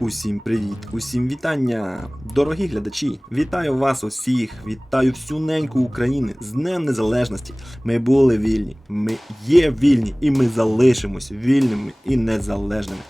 Усім привіт, усім вітання! Дорогі глядачі, вітаю вас усіх, вітаю всю неньку України з Днем Незалежності. Ми були вільні, ми є вільні і ми залишимось вільними і незалежними.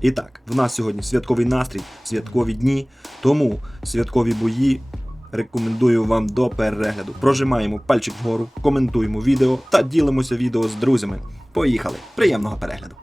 І так, в нас сьогодні святковий настрій, святкові дні, тому святкові бої рекомендую вам до перегляду. Прожимаємо пальчик вгору, коментуємо відео та ділимося відео з друзями. Поїхали! Приємного перегляду!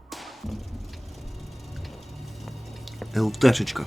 ЛТшечка.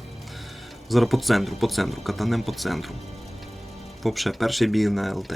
Зараз по центру, по центру, катанем по центру. Вообще, перший бій на ЛТ.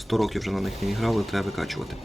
100 років вже на них не грали, треба викачувати.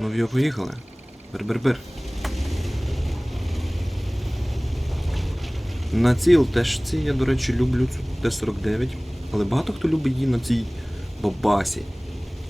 Ну, в його поїхали. Бер-бер-бер. На цій ЛТшці я, до речі, люблю цю Т-49, але багато хто любить її на цій бабасі.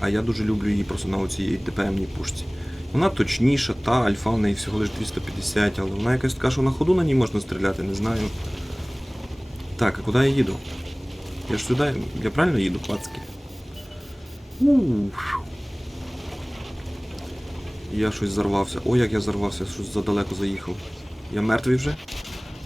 А я дуже люблю її просто на оцій ТПМній пушці. Вона точніша, та альфа в неї всього лиш 250, але вона якась така, що на ходу на ній можна стріляти, не знаю. Так, а куди я їду? Я ж сюди. Я правильно їду, пацки? Уф. Я щось зарвався. Ой, як я зарвався, щось задалеко заїхав. Я мертвий вже?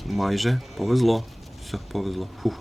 Майже. Повезло. Все, повезло. Фух.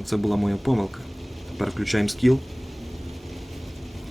Оце була моя помилка. Тепер включаємо скіл.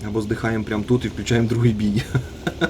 Або здихаємо прямо тут і включаємо другий бій.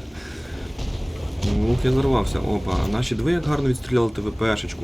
Ух, я зарвався. Опа, наші диви як гарно відстріляли ТВПшечку.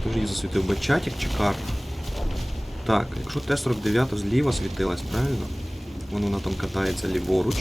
Хто ж її засвітив? Бачатік чи карта? Так, якщо Т-49 зліва світилась, правильно? Вон вона там катається ліворуч.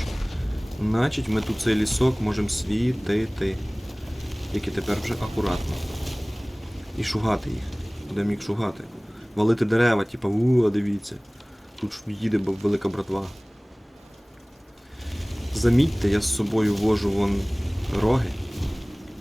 Значить ми тут цей лісок можемо світити. Тільки тепер вже акуратно. І шугати їх. Будемо їх шугати. Валити дерева, типа, у, дивіться. Тут їде велика братва. Замітьте, я з собою вожу вон роги.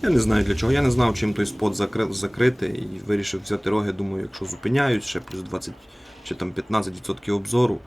Я не знаю для чого. Я не знав, чим той спот закри... закрити і вирішив взяти роги. Думаю, якщо зупиняють, ще плюс 20 чи там 15% обзору.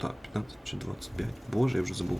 Так, 15 чи 25. Боже, я вже забув.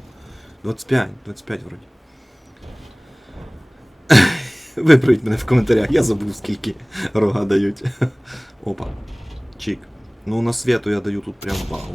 25, 25 вроді. Виправіть мене в коментарях, я забув скільки рога дають. Опа. Чік. Ну на світу я даю тут прям багу.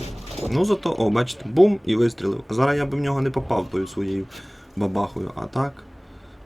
Ну зато, о, бачите, бум і вистрілив. Зараз я би в нього не попав тою своєю бабахою. А так.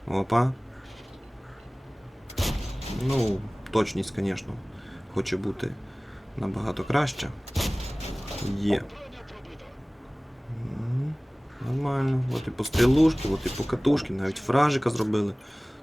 Опа. Ну, точність, звісно, хоче бути набагато краща. Є. Нормально. От і по стрілушки, от і по катушки, навіть фражика зробили.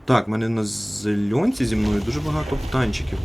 Так, в мене на зеленці зі мною дуже багато танчиків.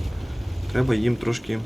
Треба їм трошки.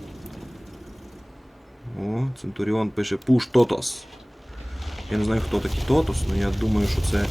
О, Центуріон пише Пуш Тотос. Я не знаю, хто такий Тотос, але я думаю, що це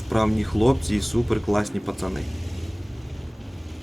вправні хлопці і супер класні пацани.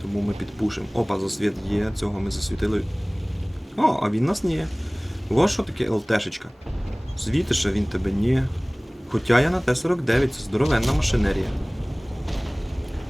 Тому ми підпушимо. Опа, засвіт є, цього ми засвітили. О, а він нас не. Ось що таке ЛТшечка. Світиш, а він тебе ні. Хоча я на Т-49, це здоровенна машинерія.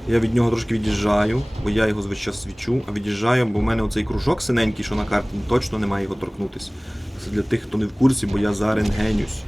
Я від нього трошки від'їжджаю, бо я його звичайно свічу, а від'їжджаю, бо в мене оцей кружок синенький, що на карті, точно немає його торкнутись. Це для тих, хто не в курсі, бо я заренгенюсь.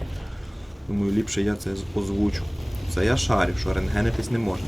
Думаю, ліпше я це озвучу. Це я шарю, що рентгенитись не можна.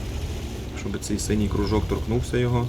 Щоб цей синій кружок торкнувся його,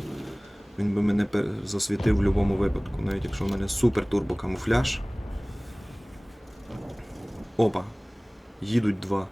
він би мене засвітив в будь-якому випадку, навіть якщо в мене супер турбокамуфляж. Опа. Їдуть два.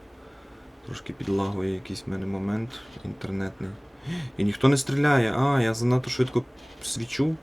Трошки підлагує якийсь в мене момент інтернетний. І ніхто не стріляє. А, я занадто швидко свічу.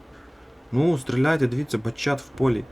Ну, стріляйте, дивіться, бачат в полі.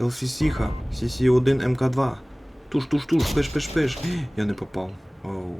ЛФСіха, CC1 МК2. Туш, туш, туш, пиш, пиш, пиш. Я не попав. Оу.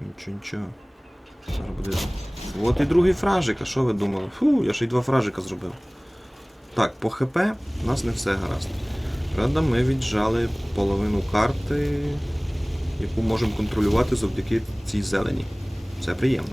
Нічого, нічого. Зараз буде. От і другий фражик, а що ви думали? Фу, я ще й два фражика зробив. Так, по ХП у нас не все гаразд. Правда, ми віджали половину карти яку можемо контролювати завдяки цій зелені. Це приємно.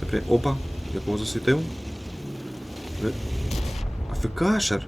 Це при... Опа, якого засвітив? Ви... АФКшер?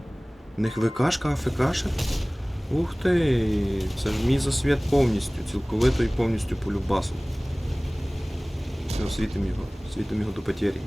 Не ХВКшка, а АФКшер? Ух ти! Це ж мій засвіт повністю, цілковито і повністю по любасу. Все, світимо його. Світимо його до потері.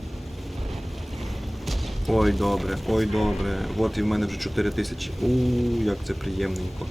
Ой, добре, ой, добре. От і в мене вже 4 тисячі. Ууу, як це приємненько.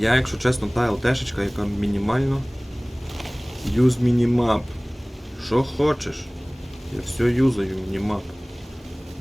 Я, якщо чесно, та ЛТшечка, яка мінімально. Use мінімап. Що хочеш? Я все юзаю мінімап.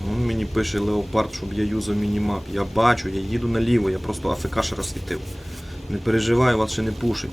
Вон мені пише Леопард, щоб я юзав мінімап. Я бачу, я їду наліво, я просто АФК розсвітив. Не переживай, вас ще не пушить.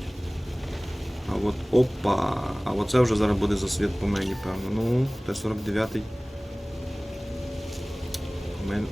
А от опа. А оце вже зараз буде засвіт по мені, певно. Ну, Т-49.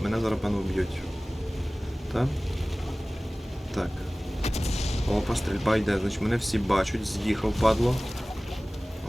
Мене зараз, певно, вб'ють. Так? Так. Опа, стрільба йде. Значить, мене всі бачать. З'їхав, падло.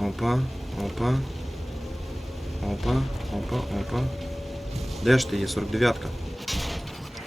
Опа, опа. Опа, опа, опа. Де ж ти є? 49-ка.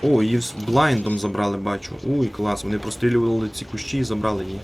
О, її з блайндом забрали, бачу. Уй, клас. Вони прострілювали ці кущі і забрали її.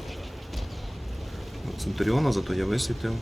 Центуріона зато я висвітив.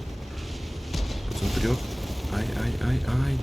Центуріон. Ай, ай, ай, ай.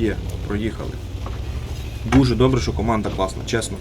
Є, проїхали. Дуже добре, що команда класна, чесно.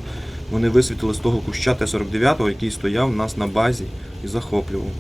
Вони висвітили з того куща Т-49, який стояв у нас на базі і захоплював.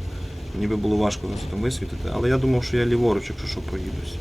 Мені би було важко нас там висвітити, але я думав, що я ліворуч, якщо що, проїдусь.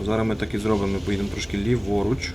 А зараз ми так і зробимо, ми поїдемо трошки ліворуч,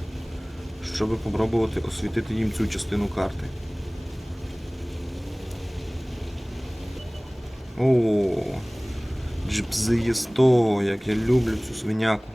щоб попробувати освітити їм цю частину карти. О, Джипзи є 100, як я люблю цю свиняку.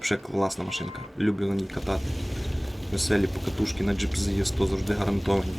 Взагалі класна машинка. Люблю на ній катати. Веселі покатушки на є 100 завжди гарантовані.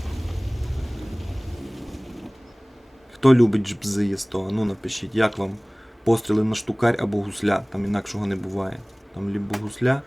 Хто любить є 100? Ну напишіть, як вам постріли на штукарь або гусля, там інакшого не буває. Там лібо гусля,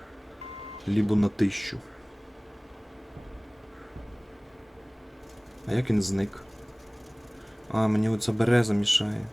лібо на тисячу. А як він зник? А, мені оця береза мішає.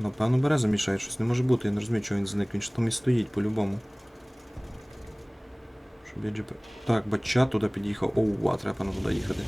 Напевно, береза мішає, щось не може бути, я не розумію, чого він зник. Він ж там і стоїть по-любому. Щоб. Так, бача туди під'їхав. Оу, треба на туди їхати.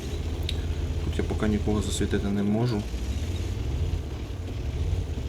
Тут я поки нікого засвітити не можу.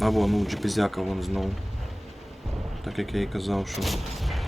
Або, ну, джипезяка вон знову. Так як я і казав, що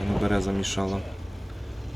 вона береза мішала.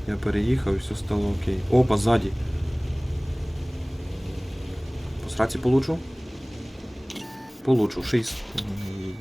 Я переїхав і все стало окей. Опа, ззаді. По сраці получу? Получу. 6.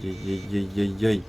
Яй-яй-яй-яй.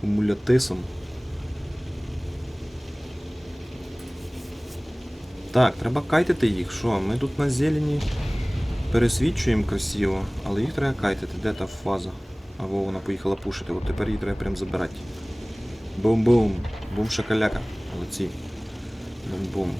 Кумулятисом. Так, треба кайтити їх. Що? Ми тут на зелені пересвічуємо красиво, але їх треба кайтити. Де та фаза? Або вона поїхала пушити, от тепер її треба прям забирати. Бум-бум. Бум шакаляка. Молодці. Бум-бум.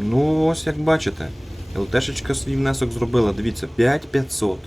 Ну, ось як бачите. ЛТшечка свій внесок зробила. Дивіться, 5500.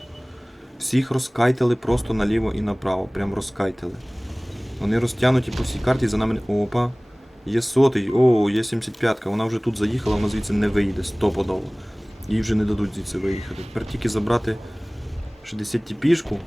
Всіх розкайтили просто наліво і направо. Прям розкайтили. Вони розтягнуті по всій карті за нами. Опа. Є сотий, о, є 75-ка. Вона вже тут заїхала, вона звідси не вийде, стопудово. Їй вже не дадуть звідси виїхати. Тепер тільки забрати 60 тіпішку,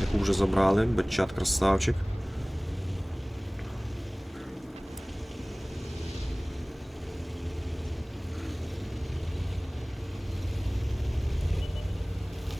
яку вже забрали. Батчат красавчик.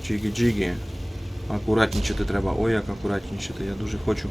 Чігі-джігі. Акуратнічити треба. Ой, як акуратнічити. Я дуже хочу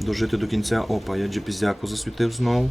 дожити до кінця. Опа, я джепізяку засвітив знову.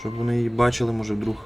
Щоб вони її бачили, може вдруг.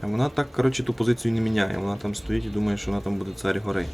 А вона так, коротше, ту позицію не міняє. Вона там стоїть і думає, що вона там буде царь гори.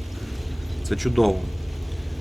Це чудово.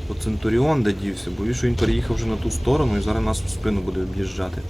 От Центуріон де дівся, боюсь, що він переїхав вже на ту сторону і зараз нас в спину буде об'їжджати.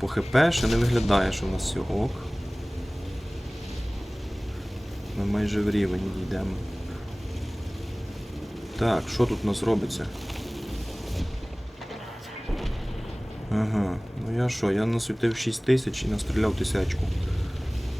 По ХП ще не виглядає, що в нас все ок. Ми майже в рівень дійдемо. Так, що тут у нас робиться? Ага, ну я що, я насвітив 6 тисяч і настріляв тисячку.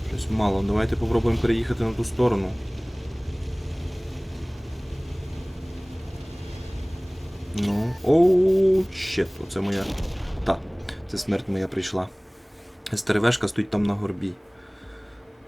Щось мало. Давайте попробуємо переїхати на ту сторону. Ну. Оу, щет, оце моя. Та, це смерть моя прийшла. Стеревешка стоїть там на горбі.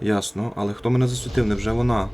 Ясно, але хто мене засвітив? Невже вона?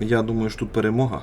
Я думаю, що тут перемога.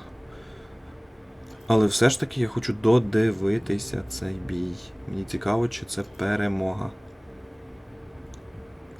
Але все ж таки я хочу додивитися цей бій. Мені цікаво, чи це перемога.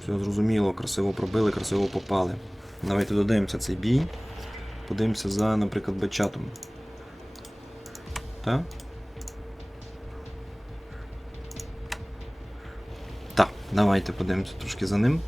Все зрозуміло, красиво пробили, красиво попали. Давайте додивимося цей бій. Подивимося за, наприклад, бечатом. Так? Так, давайте подивимося трошки за ним.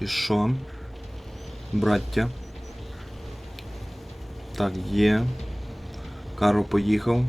І що? Браття. Так, є. Каро поїхав.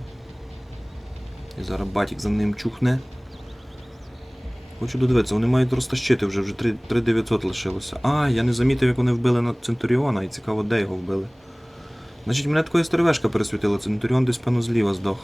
І зараз батік за ним чухне. Хочу додивитися, вони мають розтащити вже, вже 3 3900 лишилося. А, я не замітив, як вони вбили на Центуріона, і цікаво, де його вбили. Значить, мене такої стервешка пересвітила, Центуріон десь певно зліва здох.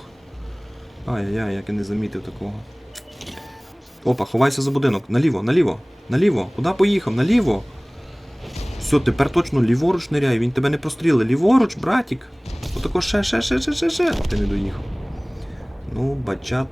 Ай-яй-яй, як я не замітив такого. Опа, ховайся за будинок. Наліво, наліво, наліво. Куди поїхав? Наліво. Все, тепер точно ліворуч ниряй, він тебе не простріли. Ліворуч, братік. Отако ще, ще, ще, ще, ще, ще. Ти не доїхав. Ну, бачат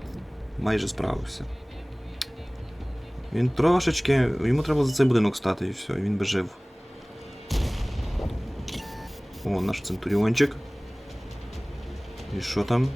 майже справився. Він трошечки. Йому треба за цей будинок стати і все, він би жив. О, наш центуріончик. І що там?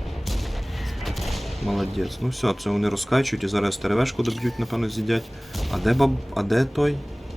Молодець. Ну все, це вони розкачують і зараз ТРВшку доб'ють, напевно, з'їдять. А де баб. А де той?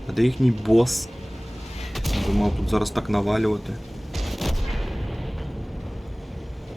А де їхній бос? Думав тут зараз так навалювати.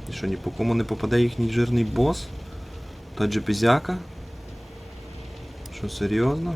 І що, ні по кому не попаде їхній жирний бос? Та джепізяка? Що, серйозно?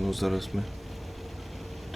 Ну зараз ми.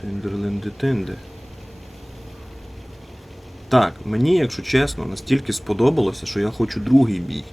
Тиндерлинди тинди. Так, мені, якщо чесно, настільки сподобалося, що я хочу другий бій.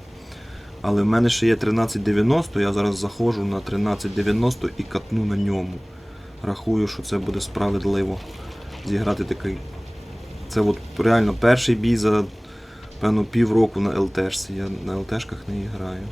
Але в мене ще є 1390, я зараз заходжу на 1390 і катну на ньому. Рахую, що це буде справедливо зіграти такий. Це от реально перший бій за певно півроку на ЛТшці. Я на ЛТшках не граю.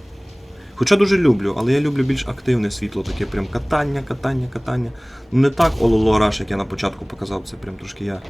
Хоча дуже люблю, але я люблю більш активне світло, таке прям катання, катання, катання. Ну не так ололо раш, як я на початку показав, це прям трошки я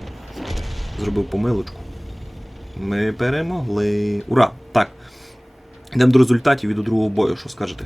зробив помилочку. Ми перемогли. Ура! Так. Йдемо до результатів і до другого бою, що скажете?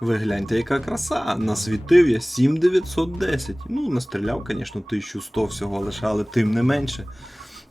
Ви гляньте, яка краса! Насвітив я 7910. Ну, настріляв, звісно, 1100 всього лише, але тим не менше.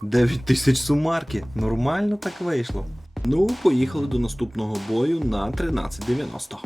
9000 сумарки. Нормально так вийшло. Ну, поїхали до наступного бою на 1390.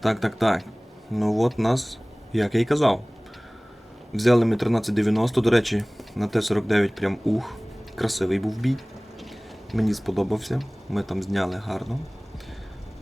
Так, так, так. Ну от нас, як я і казав. Взяли ми 1390, до речі, на Т-49 прям ух. Красивий був бій. Мені сподобався. Ми там зняли гарно.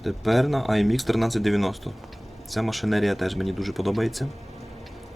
Тепер на IMX 1390. Ця машинерія теж мені дуже подобається.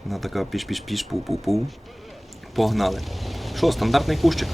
Вона така піш-піш-піш, пу-пу-пу. Погнали. Що, стандартний кущик?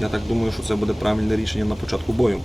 Я так думаю, що це буде правильне рішення на початку бою.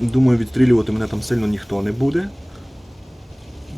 Думаю, відстрілювати мене там сильно ніхто не буде.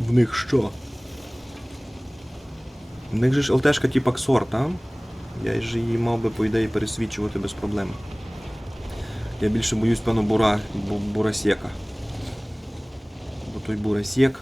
В них що? В них же ж ЛТшка типа Ксор, там? Я ж її мав би, по ідеї, пересвічувати без проблем. Я більше боюсь, певно, бура, бу, бурасєка. Бо той бурасєк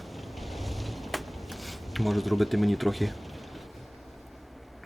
може зробити мені трохи.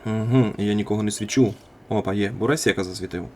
Угу, я нікого не свічу. Опа, є, бурасєка засвітив.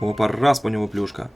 Опа, раз по ньому плюшка.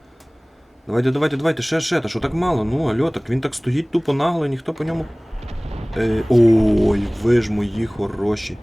Давайте, давайте, давайте, ще, ще, та що так мало? Ну, альо, так він так стоїть тупо нагло, і ніхто по ньому. Е, ой, ви ж мої хороші.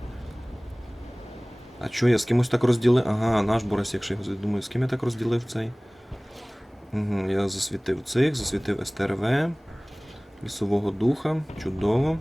А чо, я з кимось так розділив? Ага, наш Борис, якщо я думаю, з ким я так розділив цей? Угу, я засвітив цих, засвітив СТРВ, лісового духа, чудово.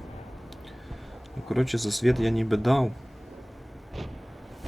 Ну, коротше, засвіт я ніби дав.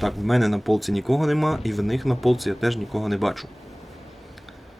Так, в мене на полці нікого нема, і в них на полці я теж нікого не бачу.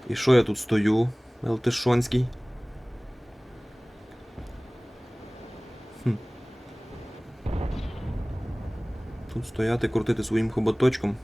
І що я тут стою, Елтишонський? Тут стояти, крутити своїм хоботочком.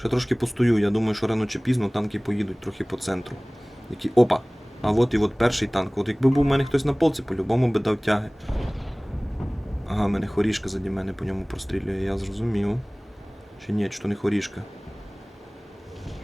Ще трошки постою, я думаю, що рано чи пізно танки поїдуть трохи по центру. Які... Опа! А от і от перший танк. От якби був у мене хтось на полці, по-любому би дав тяги. Ага, мене хорішка заді мене по ньому прострілює, я зрозумів. Чи ні, чи то не хорішка.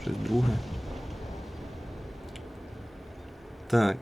Щось друге. Так.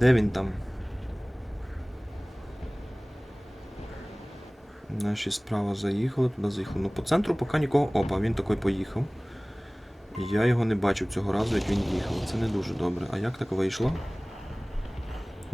Де він там? Наші справа заїхали, туди заїхали. Ну по центру поки нікого. Опа, він такий поїхав. Я його не бачив цього разу, як він їхав. Це не дуже добре. А як так вийшло?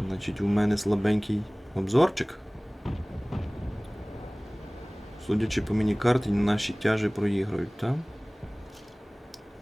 Значить, у мене слабенький обзорчик. Судячи по міні-карті, наші тяжі проігрують, так?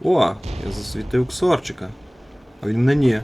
О, я засвітив ксорчика. А він мене ні.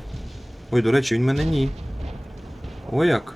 Ой, до речі, він мене ні. О як.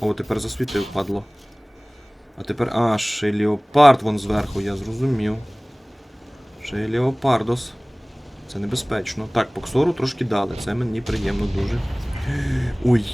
О, тепер засвітив, падло. А тепер. А, ще леопард вон зверху, я зрозумів. Ще леопардос. Це небезпечно. Так, по ксору трошки дали, це мені приємно дуже. Ой,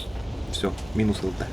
все, мінус ЛТ.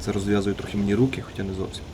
Це розв'язує трохи мені руки, хоча не зовсім.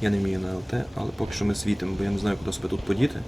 Я не вмію на ЛТ, але поки що ми світимо, бо я не знаю, куди себе тут подіти.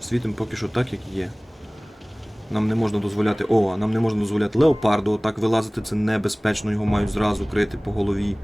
Світимо поки що так, як є. Нам не можна дозволяти. О, нам не можна дозволяти леопарду отак вилазити, це небезпечно, його мають зразу крити по голові.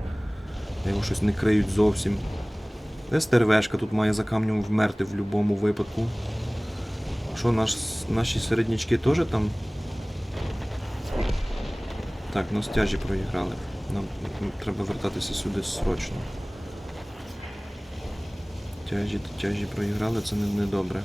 Його щось не криють зовсім. Де стервешка тут має за камнем вмерти в будь-якому випадку. Що, наш, наші середнячки теж там? Так, ну стяжі проіграли. Нам треба вертатися сюди срочно. Тяжі, тяжі проіграли, це не, не добре.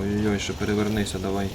Ой-ой-ой, ще перевернися, давай.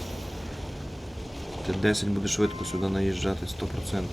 Ти 10 буде швидко сюди наїжджати, 100%.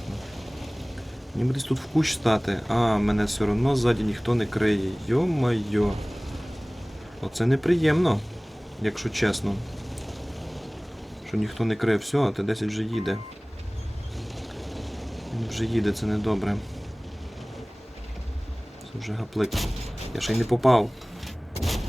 Мені би десь тут в кущ стати. А, мене все одно ззаді ніхто не криє. Йо-майо. Оце неприємно, якщо чесно. Що ніхто не криє. Все, а Т-10 вже їде. Він вже їде, це не добре. Це вже гаплик. Я ще й не попав.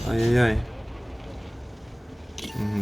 Ай-яй-яй.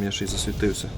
Я ще й засвітився.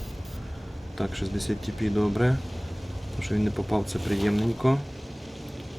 Так, 60 TP добре. То, що він не попав, це приємненько.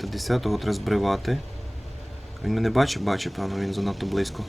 Та 10-го треба збривати. Він мене бачить, бачить, певно, він занадто близько.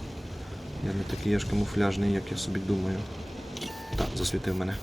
Я не такий я камуфляжний, як я собі думаю. Так, засвітив мене.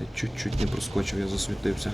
Я чуть-чуть не проскочив, я засвітився.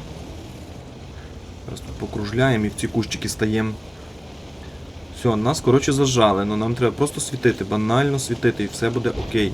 Зараз тут покружляємо і в ці кущики стаємо. Все, нас, коротше, зажали, але нам треба просто світити, банально світити, і все буде окей.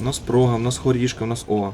У нас прога, у нас хорішка, у нас О.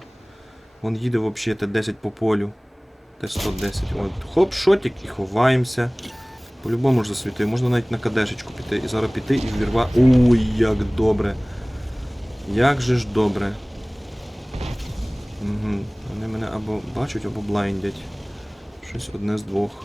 Вон їде взагалі Т-10 по полю. Т-110. От, хоп, шотик і ховаємося. По-любому ж засвітив. Можна навіть на кадешечку піти. І зараз піти і вірва. Ой, як добре. Як же ж добре. Угу. Вони мене або бачать, або блайндять. Щось одне з двох.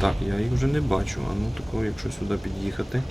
Так, я їх вже не бачу. А ну тако, якщо сюди під'їхати.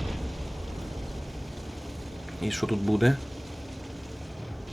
І що тут буде?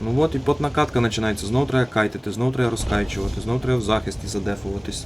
Ну от і потна катка починається. Знову треба кайтити, знову треба розкайчувати, знову треба в захисті задефуватись.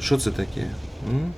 Що це таке? М?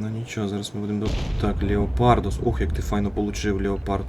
Ну нічого, зараз ми будемо до. Так, Леопардос. Ох, як ти файно получив, Леопард.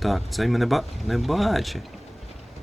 Так, цей мене ба. Не бачить.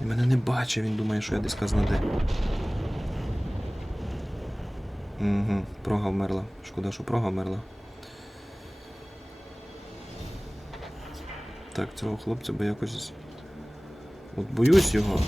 Мене не бачить, він думає, що я десь казна де. Угу, прога вмерла. Шкода, що прога вмерла. Так, цього хлопця би якось. От боюсь його.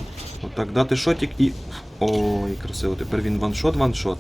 Отак дати шотик і. Ой, красиво. Тепер він ваншот, ваншот.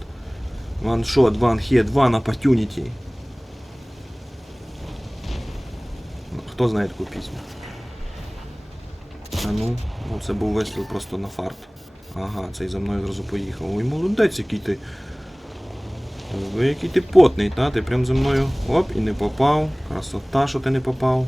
Ваншот, ванхед, ван opportunity. Ну, Хто знає таку пісню? А ну, ну це був вистріл просто на фарт. Ага, цей за мною зразу поїхав. Ой, молодець, який ти. Ви який ти потний, та? Ти прям за мною. Оп, і не попав. Красота, що ти не попав.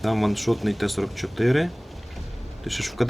Там ваншотний Т-44. Ти ще ж в КД?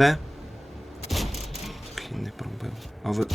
Блін, не пробив. А ви.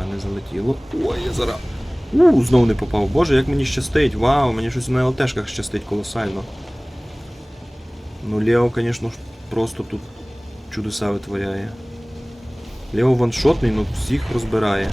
А, не залетіло. Ой, я зараз. У, знов не попав. Боже, як мені щастить. Вау, мені щось на ЛТшках щастить колосально. Ну, Лео, звісно, просто тут чудеса витворяє. Лео ваншотний, ну всіх розбирає.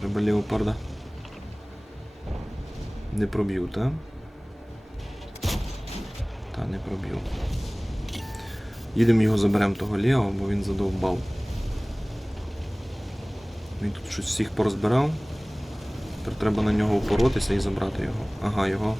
Треба леопарда. Не проб'ю, та? Та, не проб'ю. Їдемо його заберемо того Лео, бо він задовбав. Він тут щось всіх порозбирав. Тепер треба на нього упоротися і забрати його. Ага, його.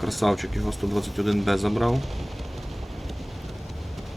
Красавчик, його 121Б забрав.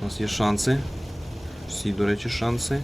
У нас є шанси. Всі, до речі, шанси.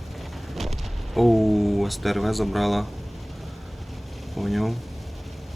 Оу, СТРВ забрала. Поняв.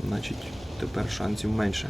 Значить, тепер шансів менше.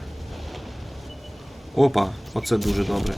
Опа, оце дуже добре.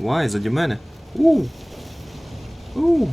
Вай, заді мене. У. У.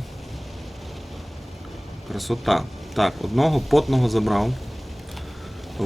Красота. Так, одного потного забрав.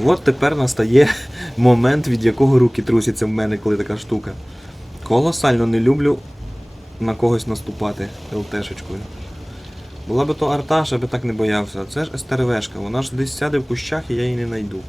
От тепер настає момент, від якого руки трусяться в мене, коли така штука. Колосально не люблю на когось наступати ЛТшечкою. Була би то арта, я би так не боявся. Це ж СТРВшка, вона ж десь сяде в кущах і я її не знайду.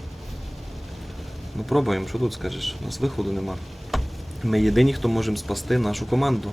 Ну пробуємо, що тут скажеш? У нас виходу нема. Ми єдині, хто можемо спасти нашу команду.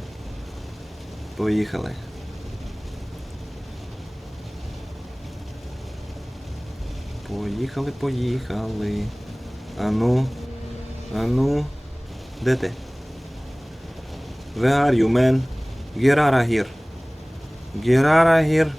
Поїхали. Поїхали, поїхали. Ану. Ану. Де ти? Where are you, man? Out here. Of here.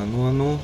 Ану. Ану, ану.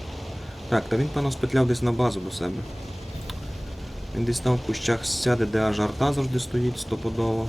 Так, та він, певно, спетляв десь на базу до себе. Він десь там в кущах сяде, де аж арта завжди стоїть стопудово.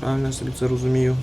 Правильно я собі це розумію.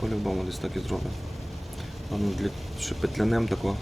По-любому десь так і зробить. Ладно, для ще петлянем тако.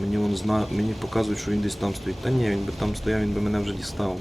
Мені он зна... мені показують, що він десь там стоїть. Та ні, він би там стояв, він би мене вже дістав.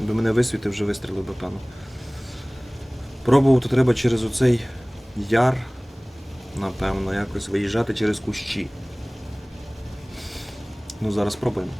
Він би мене висвітив, вже вистрілив би, певно. Пробувати треба через оцей яр, напевно, якось виїжджати через кущі. Ну, зараз спробуємо.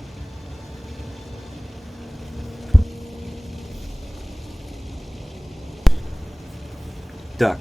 Так.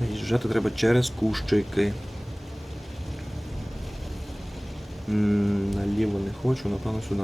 Виїжджати треба через кущики. Наліво не хочу, напевно сюди.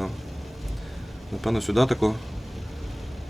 Напевно сюди тако.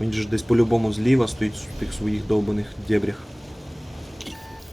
Він же десь по-любому зліва стоїть в тих своїх довбаних дебрях.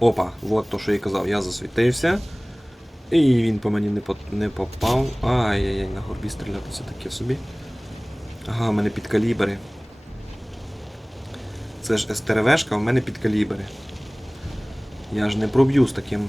Опа, от то, що я казав, я засвітився. І він по мені не, по, не попав. Ай-яй-яй, на горбі стріляти це таке собі. Ага, в мене під калібри. Це ж СТРВшка, в мене під калібри. Я ж не проб'ю з таким.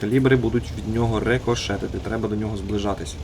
Підкалібри будуть від нього рикошетити, треба до нього зближатись.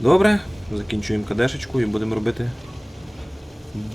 Добре, закінчуємо кадешечку і будемо робити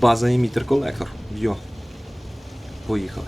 база емітер колектор. Йо. Поїхали.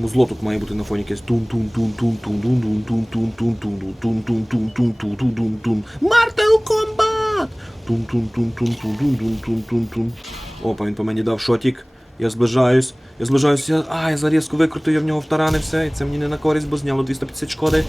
Музло тут має бути на фоні якесь тун тун тун тун тун тун тун тун тун тун тун тун тун тун тун тун тун тун Mortal Kombat! Тун тун тун тун тун тун тун тун тун тун Опа, він по мені дав шотік. Я зближаюсь. Я зближаюсь, я. А, я зарізку викрутив, я в нього втаранився, і це мені не на користь, бо зняло 250 шкоди.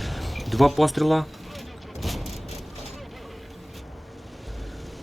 Два постріла.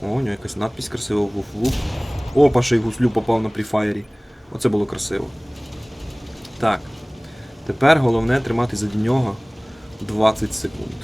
О, у нього якась надпись красива вуф-вуф. Опа, ще й гуслю попав на пріфаєрі. Оце було красиво. Так. Тепер головне тримати за нього 20 секунд.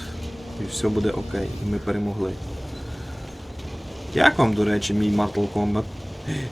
І все буде окей. І ми перемогли. Як вам, до речі, мій Mortal Kombat?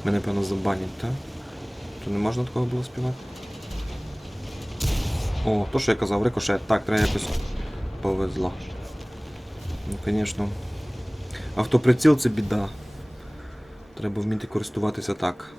Мене, певно, забанять, так? То не можна такого було співати? О, то що я казав, рикошет. Так, треба якось повезло. Ну, звісно. Автоприціл це біда. Треба вміти користуватися так.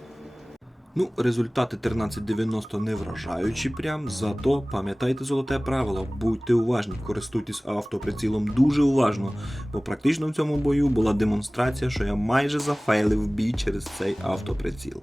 Ну, результати 1390 не вражаючі прям, зато пам'ятайте золоте правило, будьте уважні, користуйтесь автоприцілом дуже уважно, бо практично в цьому бою була демонстрація, що я майже зафейлив бій через цей автоприціл.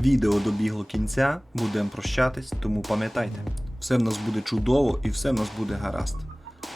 Відео добігло кінця, будемо прощатись, тому пам'ятайте, все в нас буде чудово і все в нас буде гаразд.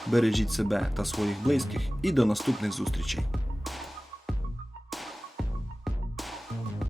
Бережіть себе та своїх близьких і до наступних зустрічей.